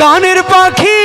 গানের পাখি।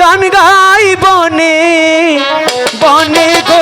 গান গাই বনে বনে গো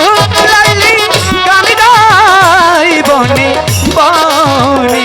গান গাই বনে বনে।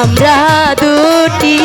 আমরা দুটি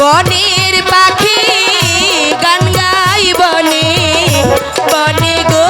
বনের পাখি, গান গাই বনে বনে গো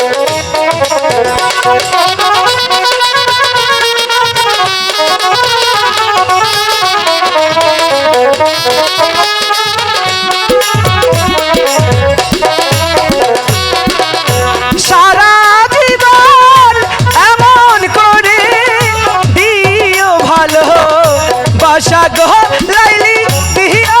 গো লাইলি দিও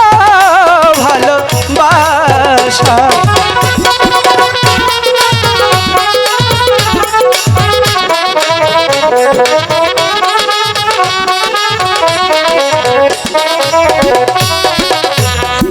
ভালো বাসা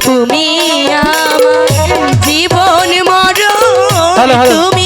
তুমি আমার জীবন হ্যালো। তুমি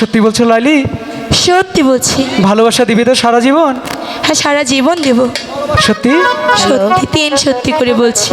সত্যি বলছো লাইলি? সত্যি বলছি। ভালোবাসা দিবি তো সারা জীবন? হ্যাঁ সারা জীবন দেব। সত্যি? সত্যি তিন সত্যি করে বলছি।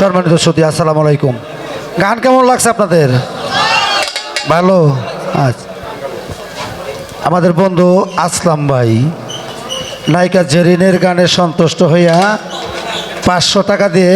সম্মানিত সতী আসসালামু আলাইকুম। গান কেমন লাগছে আপনাদের? ভালো? আচ্ছা। আমাদের বন্ধু আসলাম ভাই। নায়িকা জেরিনের গানে সন্তুষ্ট হইয়া পাঁচশো টাকা দিয়ে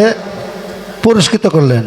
পুরস্কৃত করলেন।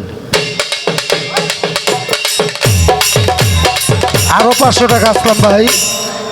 আরও পাঁচশো টাকা আসলাম ভাই।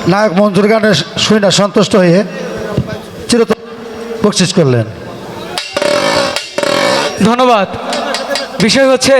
নায়ক মঞ্জুর গানে শুই না সন্তুষ্ট হয়ে চিরত বকশিস করলেন। ধন্যবাদ। বিষয় হচ্ছে,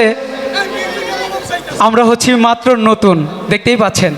আমরা হচ্ছি মাত্র নতুন, দেখতেই পাচ্ছেন।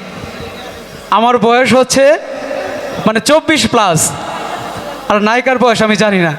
আমার বয়স হচ্ছে মানে চব্বিশ প্লাস। আর নায়িকার বয়স আমি জানি না।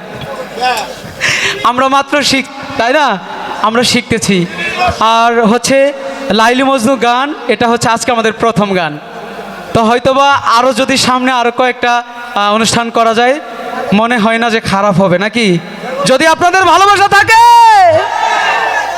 আমরা মাত্র শিখ, তাই না? আমরা শিখতেছি। আর হচ্ছে লাইলি মজনু গান, এটা হচ্ছে আজকে আমাদের প্রথম গান। তো হয়তোবা আরও যদি সামনে আরও কয়েকটা অনুষ্ঠান করা যায়, মনে হয় না যে খারাপ হবে, নাকি? যদি আপনাদের ভালোবাসা থাকে,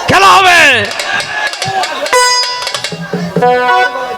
খেলা হবে!